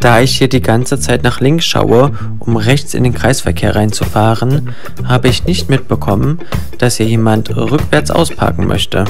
Da ich hier die ganze Zeit nach links schaue, um rechts in den Kreisverkehr reinzufahren, habe ich nicht mitbekommen, dass hier jemand rückwärts ausparken möchte.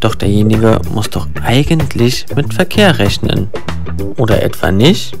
Doch derjenige muss doch eigentlich mit Verkehr rechnen. Oder etwa nicht?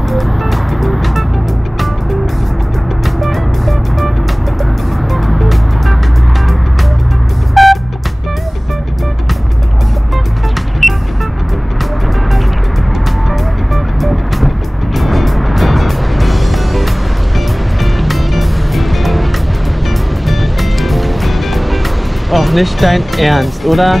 Auch nicht dein Ernst, oder?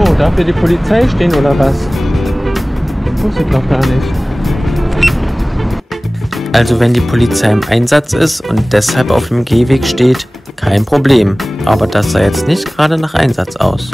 Oh, darf hier die Polizei stehen oder was? Wusste ich doch gar nicht. Also wenn die Polizei im Einsatz ist und deshalb auf dem Gehweg steht, kein Problem. Aber das sah jetzt nicht gerade nach Einsatz aus.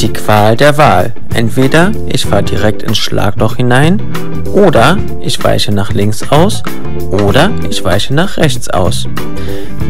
Die Qual der Wahl. Entweder ich fahre direkt ins Schlagloch hinein oder ich weiche nach links aus oder ich weiche nach rechts aus.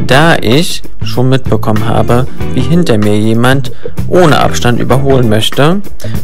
Da ich schon mitbekommen habe, wie hinter mir jemand ohne Abstand überholen möchte,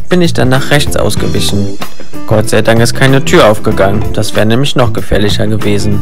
bin ich dann nach rechts ausgewichen. Gott sei Dank ist keine Tür aufgegangen, das wäre nämlich noch gefährlicher gewesen.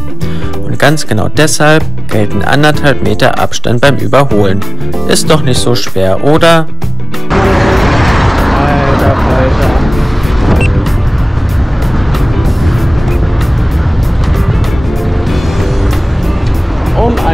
Und ganz genau deshalb gelten anderthalb Meter Abstand beim Überholen. Ist doch nicht so schwer, oder? Alter, Alter.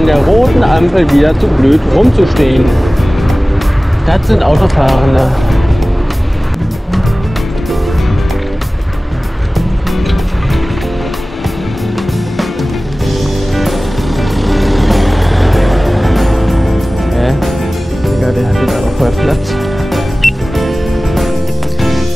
An der roten Ampel wieder zu blöd rumzustehen. Das sind Autofahrende.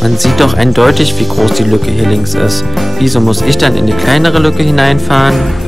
Man sieht doch eindeutig, wie groß die Lücke hier links ist. Wieso muss ich dann in die kleinere Lücke hineinfahren?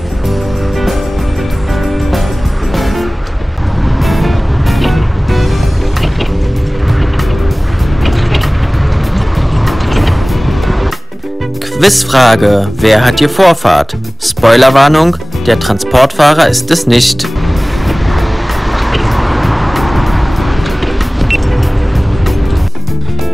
Quizfrage. Wer hat hier Vorfahrt? Spoilerwarnung, der Transportfahrer ist es nicht.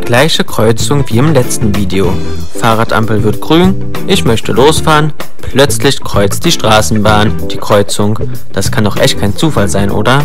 Gleiche Kreuzung wie im letzten Video. Fahrradampel wird grün, ich möchte losfahren, plötzlich kreuzt die Straßenbahn die Kreuzung. Das kann doch echt kein Zufall sein, oder?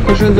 prochaine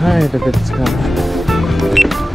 Hi, Alter, Witzka.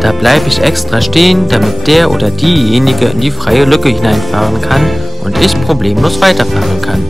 Da bleibe ich extra stehen, damit der oder diejenige in die freie Lücke hineinfahren kann und ich problemlos weiterfahren kann.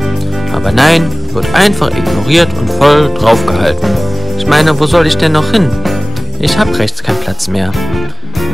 Aber nein, wird einfach ignoriert und voll draufgehalten. Ich meine, wo soll ich denn noch hin? Ich habe rechts keinen Platz mehr.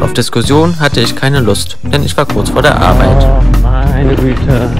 Auf Diskussion hatte ich keine Lust, denn ich war kurz vor der Arbeit. Oh, meine Güte.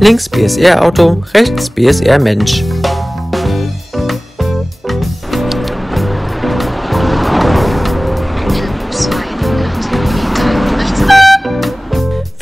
Links BSR-Auto, rechts BSR-Mensch.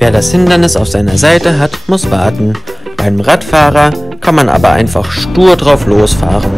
Wer das Hindernis auf seiner Seite hat, muss warten. Beim Radfahrer kann man aber einfach stur drauf losfahren.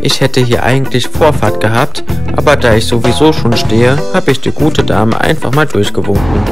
Ich hätte hier eigentlich Vorfahrt gehabt, aber da ich sowieso schon stehe, habe ich die gute Dame einfach mal durchgewunken.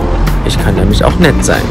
Ich kann nämlich auch nett sein.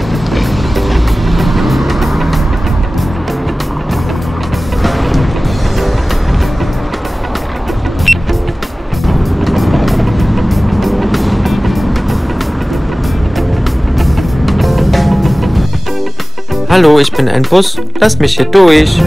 Hallo, ich bin ein Bus. Lass mich hier durch.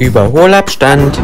Überholabstand.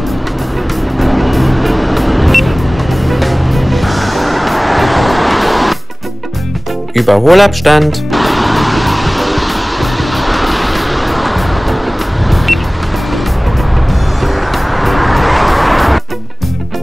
Überholabstand.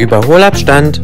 Überholabstand.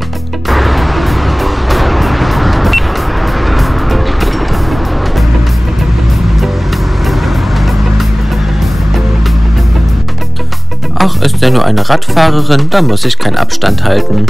Ach, ist ja nur eine Radfahrerin, da muss ich keinen Abstand halten.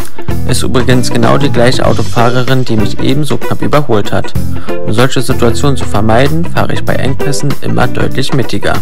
Ist übrigens genau die gleiche Autofahrerin, die mich ebenso knapp überholt hat. Um solche Situationen zu vermeiden, fahre ich bei Engpässen immer deutlich mittiger.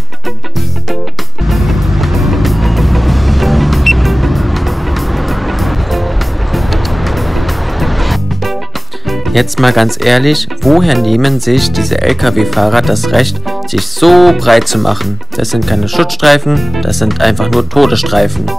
Jetzt mal ganz ehrlich, woher nehmen sich diese Lkw-Fahrer das Recht, sich so breit zu machen? Das sind keine Schutzstreifen, das sind einfach nur Todesstreifen.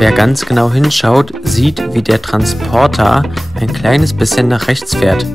Wer ganz genau hinschaut, sieht, wie der Transporter ein kleines bisschen nach rechts fährt.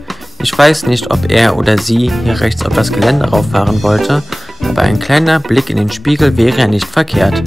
Ich weiß nicht, ob er oder sie hier rechts auf das Gelände rauffahren wollte, aber ein kleiner Blick in den Spiegel wäre ja nicht verkehrt.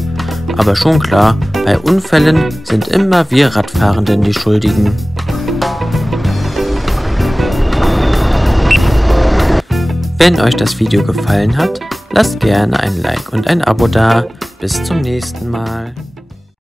Aber schon klar, bei Unfällen sind immer wir Radfahrenden die Schuldigen. Wenn euch das Video gefallen hat, lasst gerne ein Like und ein Abo da. Bis zum nächsten Mal.